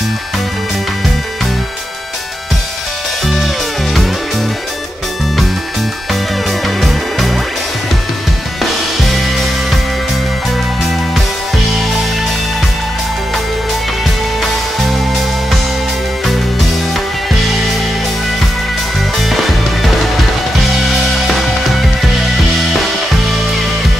Música